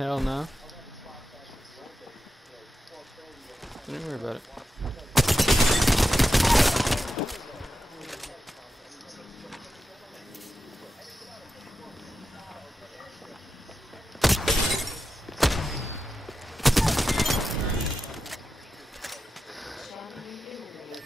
Hell no. Don't worry about it.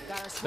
That's